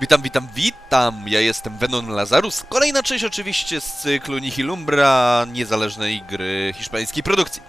Witam, witam, witam! Ja jestem Venom Lazarus. Kolejna część oczywiście z cyklu Nihilumbra, niezależnej gry hiszpańskiej produkcji.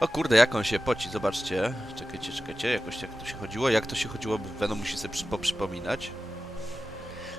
O kurde, jak on się poci, zobaczcie. Czekajcie, czekajcie, jakoś jak to się chodziło. Jak to się chodziło, Venom musi sobie przy- poprzypominać.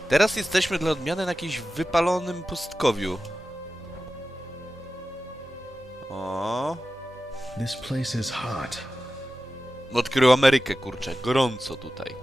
Teraz jesteśmy dla odmiany na jakimś wypalonym pustkowiu. O, This place is hot. odkrył Amerykę, kurczę, gorąco tutaj.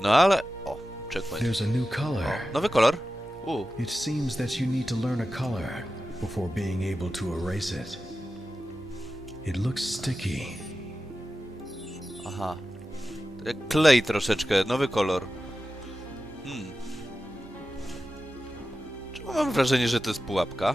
No ale, o, checkpoint. There's a new color. Nowy kolor? U, It seems that you need to learn a color before being able to erase it. It looks sticky. Aha. Jak klej troszeczkę, nowy kolor. Hmm. Czemu mam wrażenie, że to jest pułapka?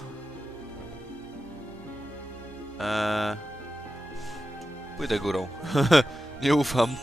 Eee... Pójdę górą. Nie ufam.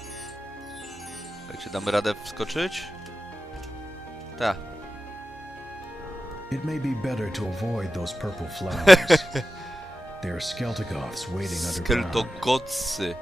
Jak się damy radę wskoczyć? Tak. It may be better to avoid those purple flowers. there are Skeltigoths waiting underground. Skeltogotsy.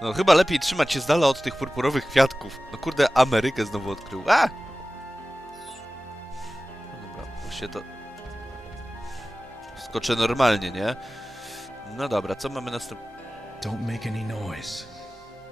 No chyba lepiej trzymać się z dala od tych purpurowych kwiatków. No kurde, Amerykę znowu odkrył. A! No dobra, właśnie to... Skoczę normalnie, nie? No dobra, co mamy następne? Don't make any noise.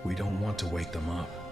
We don't want to wake them up.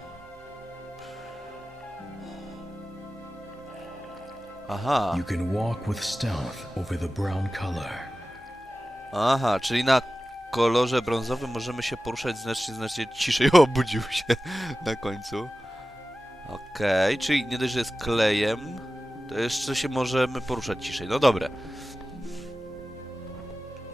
Aha, You can walk with stealth over the brown color. aha, czyli na kolorze brązowym możemy się poruszać znacznie, znacznie ciszej. O, obudził się na końcu. Okej, czyli nie dość, że jest klejem, to jeszcze się możemy poruszać ciszej. No dobre.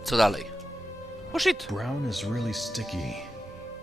Co dalej? O shit! Brown is really sticky.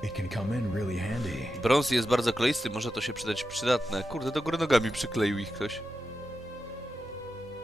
It can come in really handy. Brąz jest bardzo kleisty, może to się przydać przydatne. Kurde, do góry nogami przykleił ich ktoś.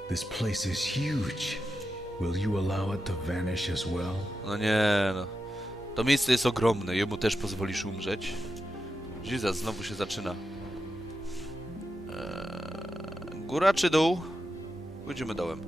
This place is huge. Will you allow it to vanish as well? No nie, no. To miejsce jest ogromne, jemu też pozwolisz umrzeć. Jesus, znowu się zaczyna. Eee, góra czy dół? Pójdziemy dołem.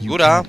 Góra.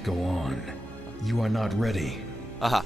Aha,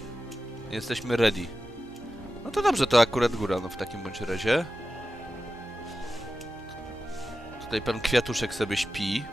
jesteśmy ready. No to dobrze, to akurat góra, no w takim bądź razie. Tutaj pan Kwiatuszek sobie śpi.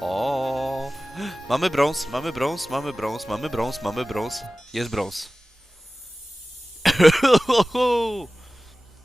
O, mamy brąz, mamy brąz, mamy brąz, mamy brąz, mamy brąz. Jest brąz.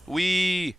Wii.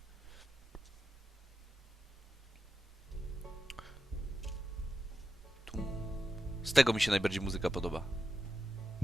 Z tego mi się najbardziej muzyka podoba.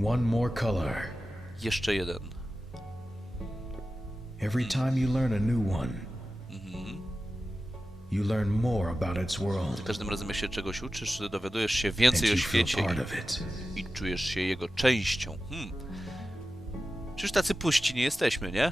One more color. Jeszcze jeden. Every time you learn a new one, you learn more about its world. Za każdym razem jak się czegoś uczysz, dowiadujesz się And więcej o świecie i, i czujesz się jego częścią. Hmm. Czyż tacy puści nie jesteśmy, nie?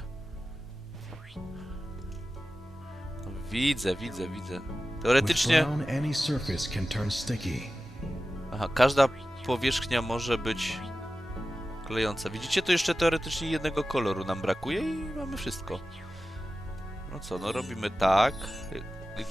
No, widzę, widzę, widzę. Teoretycznie... Aha, każda powierzchnia może być klejąca. Widzicie, to jeszcze teoretycznie jednego koloru nam brakuje i mamy wszystko. No co, no robimy tak.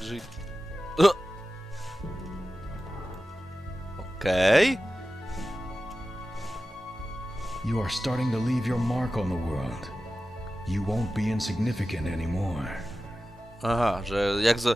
Jeżeli... O! Okej. You are starting to leave your mark on the world. You won't be insignificant anymore. Aha, że jak zo...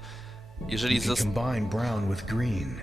Jeżeli You combine brown with green.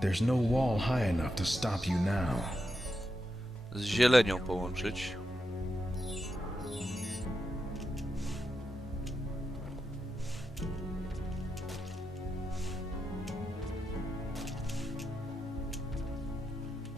There's no wall high enough to stop you now. z zielenią połączyć.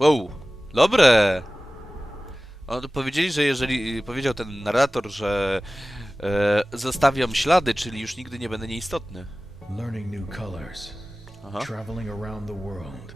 Wow, dobre! On powiedzieli, że jeżeli powiedział ten narrator, że e, zostawiam ślady, czyli już nigdy nie będę nieistotny. Learning new colors. Aha. Traveling around the world.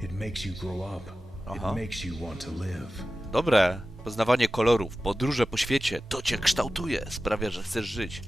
It makes you grow up. It makes you want to live. Dobre. Poznawanie kolorów, podróże po świecie, to cię kształtuje, sprawia, że chcesz żyć.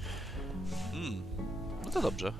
Hmm. No to dobrze.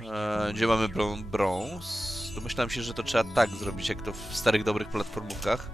Eee, gdzie mamy brą brąz? Domyślałem się, że to trzeba tak zrobić, jak to w starych, dobrych platformówkach.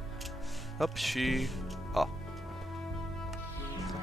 Hopsi. O.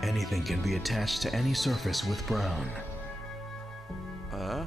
Anything can be attached to any surface with brown. E?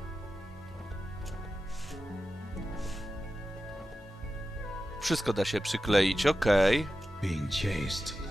Wszystko da się przykleić, okej. Being chased.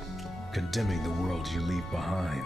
condemning the world you leave behind.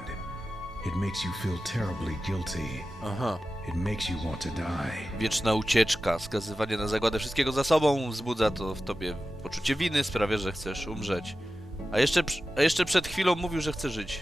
It makes you feel terribly guilty. Aha. It makes you want to die. Wieczna ucieczka, skazywanie na zagładę wszystkiego za sobą, wzbudza to w tobie poczucie winy, sprawia, że chcesz umrzeć. A jeszcze, a jeszcze przed chwilą mówił, że chce żyć.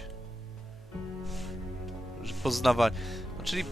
Że poznawanie. No, czyli,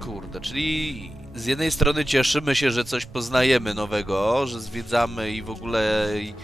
kurde, czyli z jednej strony cieszymy się, że coś poznajemy nowego, że zwiedzamy i w ogóle i,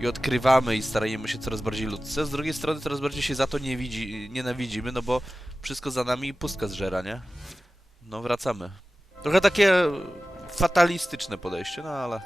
i odkrywamy i starajemy się coraz bardziej ludce, z drugiej strony coraz bardziej się za to nie widzi, nienawidzimy, no bo wszystko za nami pustka zżera, nie? No wracamy. Trochę takie fatalistyczne podejście, no ale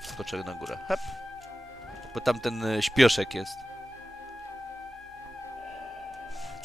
wskoczę na górę. Hep. Bo tam ten y, śpioszek jest.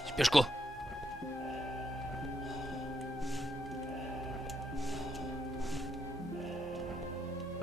Śpieszku!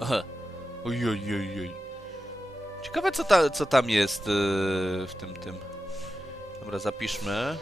Aha. Oj, oj, oj, oj. Ciekawe co, ta, co tam jest yy, w tym, tym. Dobra, zapiszmy.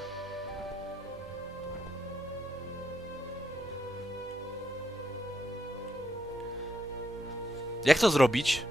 Jak to zrobić?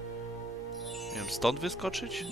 Nie wiem, stąd wyskoczyć?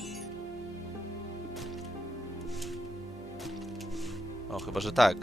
O, chyba, że tak.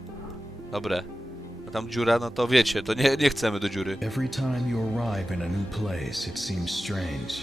Dobre. A tam dziura, no to wiecie, to nie, nie chcemy do dziury. Every time you arrive in a new place, it seems strange.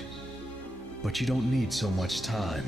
But you don't need so much time.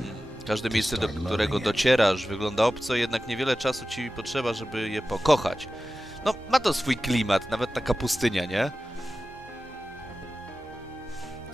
Każde miejsce, do którego docierasz, wygląda obco, jednak niewiele czasu ci potrzeba, żeby je pokochać. No, ma to swój klimat, nawet taka pustynia, nie?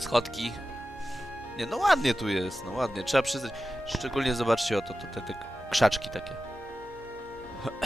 Schodki. Nie, no ładnie tu jest, no ładnie. Trzeba przyznać, szczególnie zobaczcie, oto to, te, te krzaczki takie.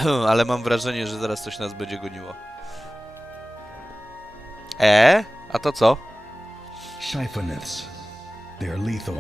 Ale mam wrażenie, że zaraz coś nas będzie goniło. E? A to co? Shyphoniths. They're lethal.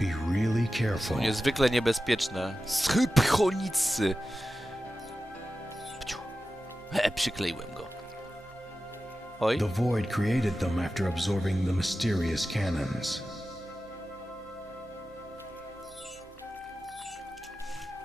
Be really careful. Są niezwykle niebezpieczne. Schypchonicy. E, przykleiłem go. Oj. The Void created them after absorbing the mysterious cannons.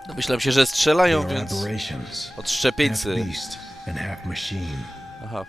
Domyślam się, że strzelają, więc... aberrations. Od Half szczepieńcy. beast and half machine. Aha.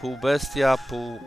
Pół bestia, pół...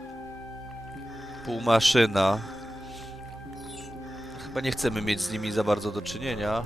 Pół maszyna. Chyba nie chcemy mieć z nimi za bardzo do czynienia.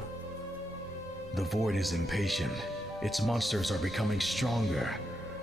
The Void is impatient. Its monsters are becoming stronger.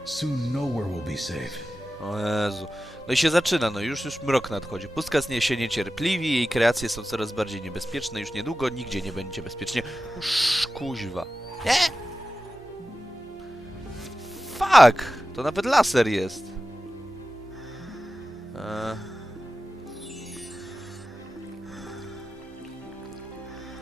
Soon nowhere will be safe. O Jezu. No i się zaczyna, no już już mrok nadchodzi. Pustka znie się niecierpliwi, jej kreacje są coraz bardziej niebezpieczne, już niedługo nigdzie nie będzie bezpiecznie. Uż, kuźwa. Nie! Fuck! To nawet laser jest.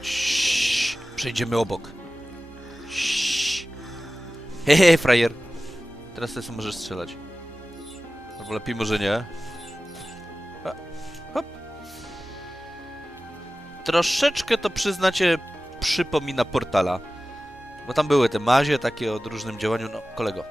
Ciii, Przejdziemy obok. Hehe, frajer. Teraz sobie możesz strzelać. Albo lepiej może nie. Hop. Troszeczkę to przyznacie przypomina portala. Bo tam były te mazie takie o różnym działaniu. No, kolego.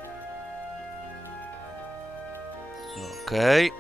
Okej.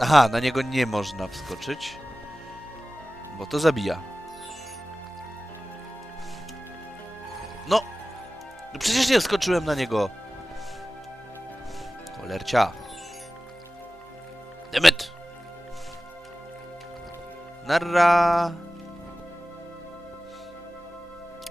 Aha, na niego nie można wskoczyć. Bo to zabija. No! No przecież nie wskoczyłem na niego. Cholercia. Demet! Narra!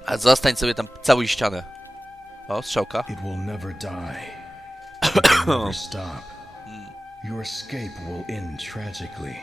A zostań sobie tam całą ścianę. O, strzałka. It will never die. It will never stop. Your escape will end tragically.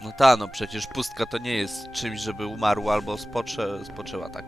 No ta, no przecież pustka to nie jest czymś, żeby umarła albo spoczę, spoczęła, tak?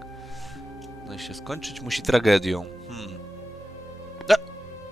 No i się skończyć musi tragedią. Hmm.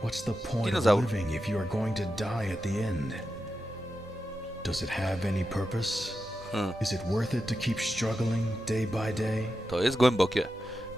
What's the point Dinozaur. of living if you are going to die at the end? Does it have any purpose? Hmm. Is it worth it to keep struggling day by day? To jest głębokie.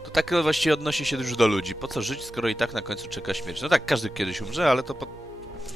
To tak właściwie odnosi się już do ludzi. Po co żyć, skoro i tak na końcu czeka śmierć? No tak, każdy kiedyś umrze, ale to po...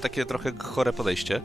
takie trochę chore podejście.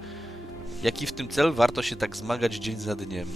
Jaki w tym cel warto się tak zmagać dzień za dniem?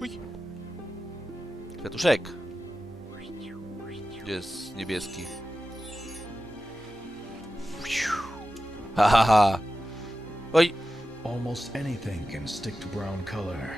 Uj! Kwiatuszek! Gdzie jest niebieski? Ha ha ha! Oj! Almost anything can stick to brown color.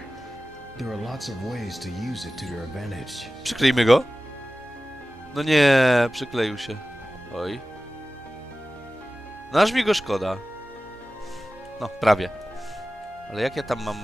There are lots of ways to use it to your advantage. Przykryjmy go. No nie, przykleił się. Oj. No aż mi go szkoda. No, prawie. Ale jak ja tam mam...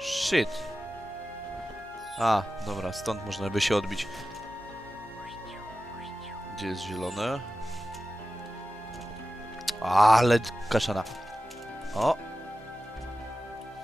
Shit. A, dobra, stąd można by się odbić. Gdzie jest zielone? Ale kaszana. O!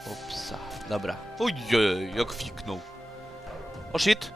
Upsa, dobra. Ojej, jak fiknął. O shit!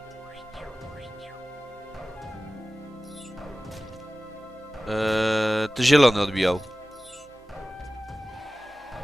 Eee, to zielony odbijał.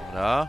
Dobra.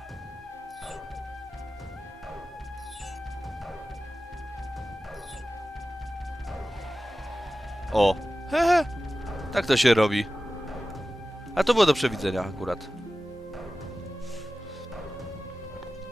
O! Hehe! Tak to się robi. A to było do przewidzenia akurat.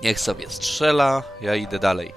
Niech sobie strzela, ja idę dalej.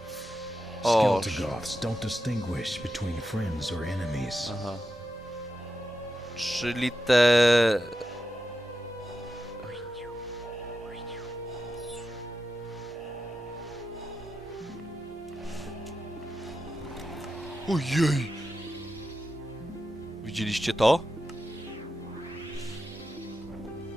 O, aha. Czyli te... Ojej! Widzieliście to?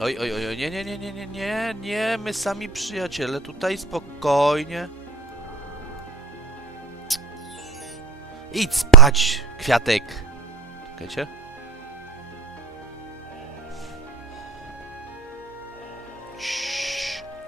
Oj, oj, oj, nie, nie, nie, nie, nie, nie, nie, my sami przyjaciele, tutaj spokojnie. Idź spać, kwiatek. Czekajcie.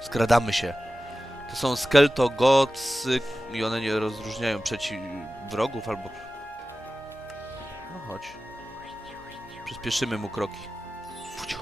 Skradamy się. To są skeltogocy i one nie rozróżniają przeciw wrogów albo... No chodź. Przyspieszymy mu kroki. Fuciu.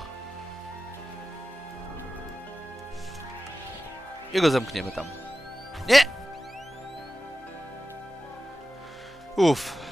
I go zamkniemy tam. Nie! Uff,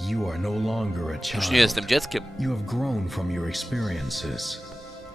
You are no longer a już child. nie jestem dzieckiem. You have grown from your experiences.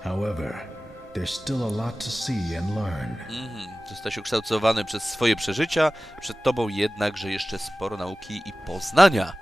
However, there's still a lot to see and learn. Mhm, zostałeś ukształtowany przez swoje przeżycia, przed tobą jednakże jeszcze sporo nauki i poznania.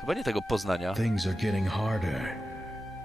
Chyba nie tego poznania. Things are getting harder,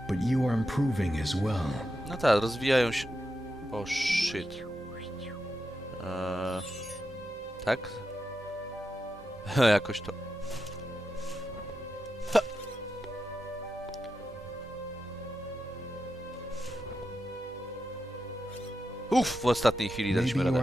but you are improving as well. No tak, rozwijają się... O, shit. Eee, tak? Jakoś to... Uff, w ostatniej chwili daliśmy radę.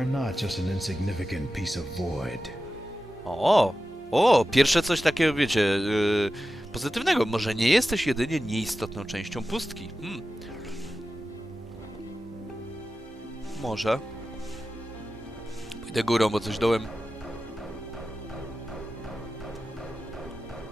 O, o, pierwsze coś takiego, wiecie, yy, pozytywnego. Może nie jesteś jedynie nieistotną częścią pustki. Hmm. Może. Pójdę górą, bo coś dołem.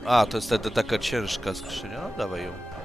A, to jest ta, taka ciężka skrzynia. No, dawaj ją.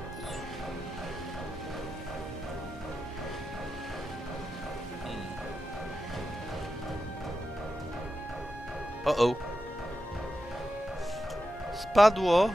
O, o. Spadło.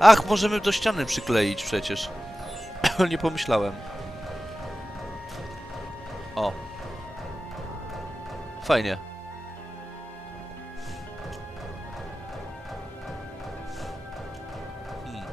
Ach, możemy do ściany przykleić przecież. Nie pomyślałem. O. Fajnie. Hmm.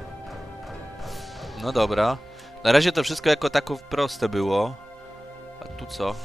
No dobra. Na razie to wszystko jako tako proste było. A tu co?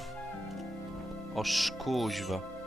O szkuźwa.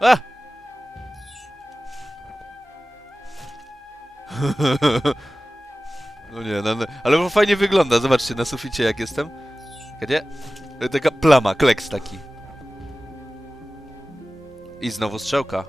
A! No nie, no, no, ale fajnie wygląda. Zobaczcie na suficie jak jestem. Gdzie? Taka plama, kleks taki. I znowu strzałka.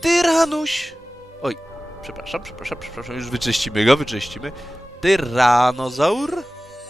Tyranuś! Oj, przepraszam, przepraszam, przepraszam, już wyczyścimy go, wyczyścimy. Tyranozaur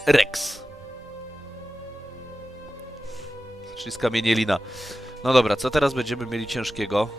Rex. Czyli skamienielina. No dobra, co teraz będziemy mieli ciężkiego?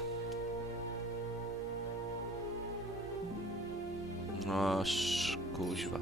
No, kuźwa.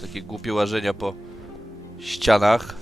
Takie głupie łażenia po ścianach.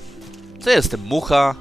Co jestem? Mucha?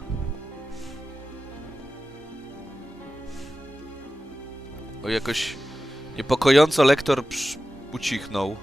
O, jakoś niepokojąco lektor ucichnął.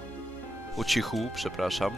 Ucichł, przepraszam.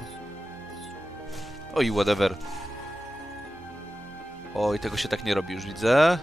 Oj, whatever. Oj, tego się tak nie robi, już widzę.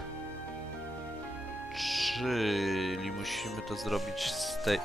Czyli musimy to zrobić z tej...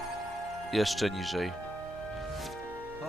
Jeszcze niżej.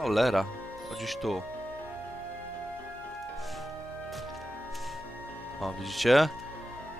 O, lera. O, tu. O, widzicie?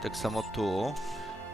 Tak samo tu,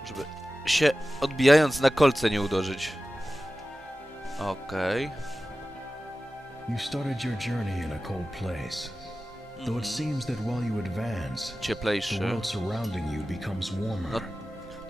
żeby się odbijając na kolce nie uderzyć. Okej. You started your journey in a cold place. Though it seems that while you advance, the Cieplejszy. world surrounding you becomes warmer.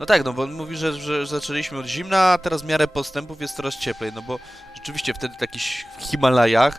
No tak, no bo on mówi, że, że zaczęliśmy od zimna, a teraz w miarę postępów jest coraz cieplej, no bo rzeczywiście wtedy tak jakiś w Himalajach,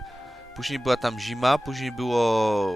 później była tam zima, później było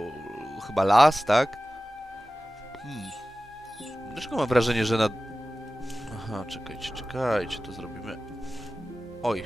chyba las, tak? Hmm. Dlaczego mam wrażenie, że na... Aha, czekajcie, czekajcie, to zrobimy... Oj.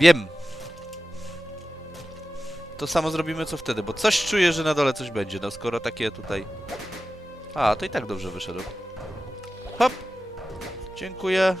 Wiem. To samo zrobimy co wtedy, bo coś czuję, że na dole coś będzie, no skoro takie tutaj... A, to i tak dobrze wyszedł. Hop! Dziękuję.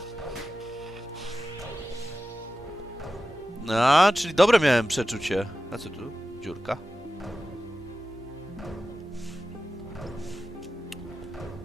A, czyli dobre miałem przeczucie. A co tu? Dziurka.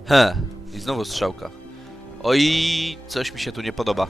He, i znowu strzałka. Oj, coś mi się tu nie podoba.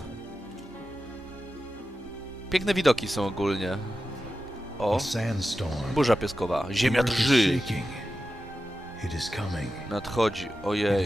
Piękne widoki są ogólnie. O, burza pieskowa. Ziemia drży. Nadchodzi. Ojej.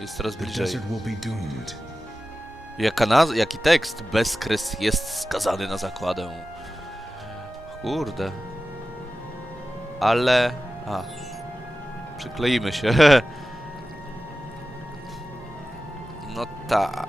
Jest coraz bliżej. Jaka naz- jaki tekst? Bezkres jest skazany na zakładę. Kurde. Ale... A. Przykleimy się. No tak.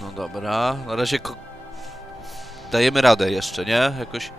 No dobra. Na razie dajemy radę jeszcze, nie? Jakoś...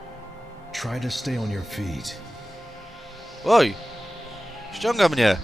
Try to stay on your feet. Oj! Ściąga mnie!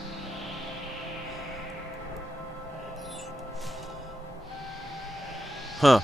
Huh.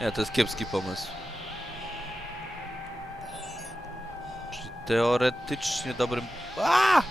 Nie, to jest kiepski pomysł. Czyli teoretycznie dobrym... A!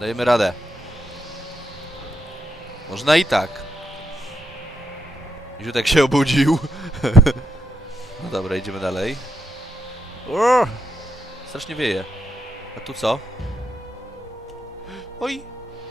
Dajemy radę. Można i tak. Ziutek się obudził. No dobra, idziemy dalej. Strasznie wieje. A tu co? Oj,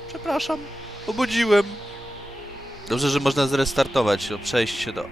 przepraszam. Obudziłem. Dobrze, że można zrestartować, przejść się do...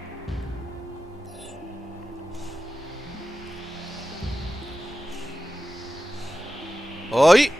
Oj!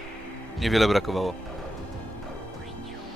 Niewiele brakowało.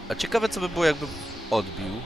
A ciekawe, co by było, jakbym odbił.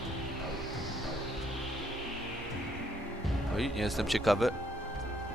Oj, nie jestem ciekawy.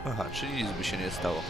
Aha, czyli nic by się nie stało.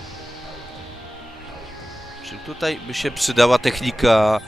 Czy tutaj by się przydała technika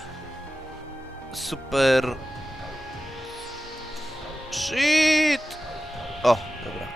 super shit? O, dobra.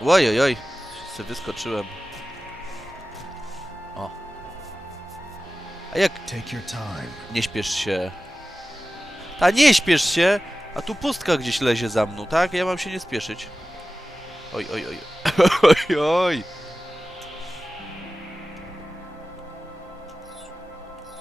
Oj, oj, oj. Se wyskoczyłem. O. A jak Take your time. nie śpiesz się. A nie śpiesz się! A tu pustka gdzieś lezie za mną, tak? Ja mam się nie spieszyć. Oj, oj, oj. Oj, oj.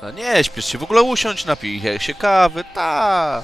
A nie śpiesz się, w ogóle usiądź, napij się kawy, ta.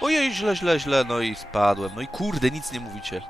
Ojej, źle, źle, źle, no i spadłem. No i kurde, nic nie mówicie.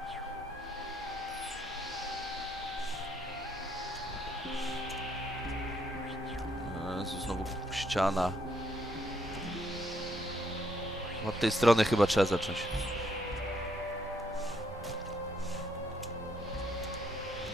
Ściana. Od tej strony chyba trzeba zacząć.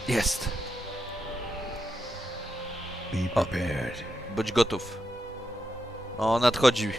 Jest. Prepared. Bądź gotów. O, nadchodzi.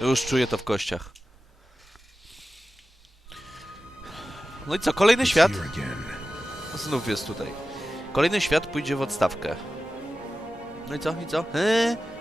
Już czuję to w kościach. No i co, kolejny świat? Znów jest tutaj. Kolejny świat pójdzie w odstawkę. No i co, i co? Eee?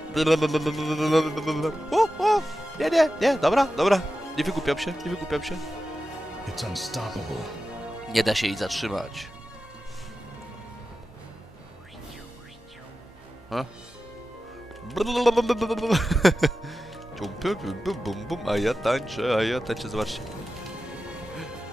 O, o! Nie, nie, nie, dobra, dobra. Nie wygłupiam się, nie wygłupiam się. It's unstoppable. Nie da się jej zatrzymać. A ja tańczę, a ja tańczę, zobaczcie.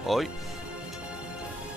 Oj.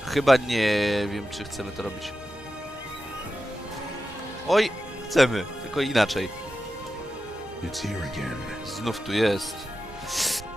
Chyba nie wiem, czy chcemy to robić. Oj, chcemy, tylko inaczej. Znów tu jest.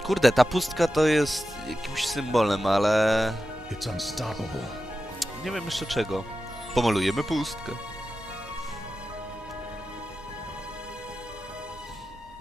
Kurde, ta pustka to jest jakimś symbolem, ale... Nie wiem jeszcze czego. Pomalujemy pustkę.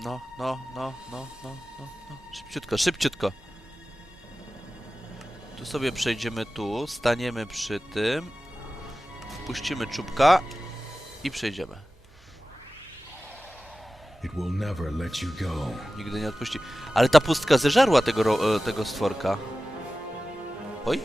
No, no, no, no, no, no, no. Szybciutko, szybciutko. Tu sobie przejdziemy tu, staniemy przy tym. Puścimy czubka i przejdziemy. It will never let you go. Nigdy nie odpuści. Ale ta pustka zeżarła tego, e, tego stworka. Oj.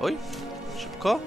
Oj. Szybko.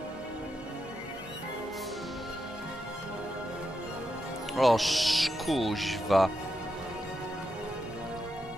O, szkuźwa.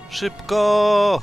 Szybko!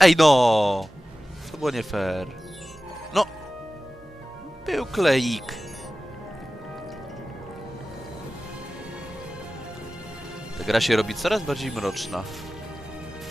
Ej no! To było nie fair. No! Był kleik. Ta gra się robi coraz bardziej mroczna.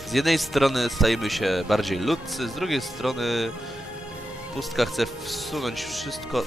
Z jednej strony stajemy się bardziej ludcy, z drugiej strony pustka chce wsunąć wszystko,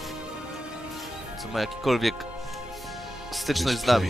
co ma jakikolwiek styczność z nami.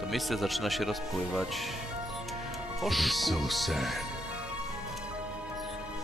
To miejsce zaczyna się rozpływać. O, It is szku... so sad.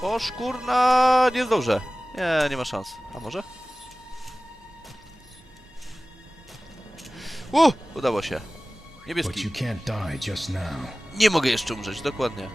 o szkurna! Nie zdążę. Nie, nie ma szans. A może? U! Udało się. Niebieski. Nie mogę jeszcze umrzeć, dokładnie.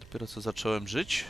Dopiero co zacząłem żyć?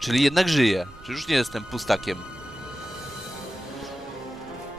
Czyli jednak żyję. Czy już nie jestem pustakiem?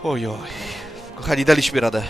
Ojoj. Kochani, daliśmy radę.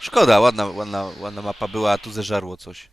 Szkoda, ładna, ładna, ładna mapa była, a tu zeżarło coś.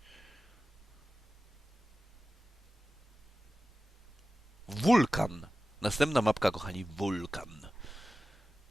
Wulkan. Następna mapka, kochani, wulkan.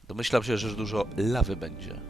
Domyślam się, że dużo lawy będzie.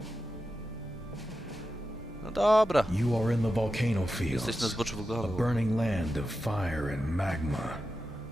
No dobra. You are in the volcano Jesteś na zboczu wulkanu. burning land of fire and magma.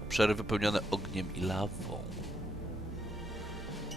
Obszary wypełnione ogniem i lawą.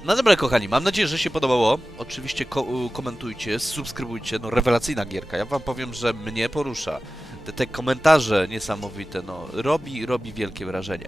No dobra, kochani, mam nadzieję, że się podobało. Oczywiście ko komentujcie, subskrybujcie. No, rewelacyjna gierka. Ja wam powiem, że mnie porusza. Te, te komentarze niesamowite, no, robi, robi wielkie wrażenie.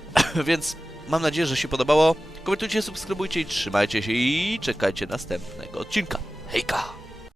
Więc mam nadzieję, że się podobało. Komentujcie, subskrybujcie i trzymajcie się i czekajcie następnego odcinka. Hejka!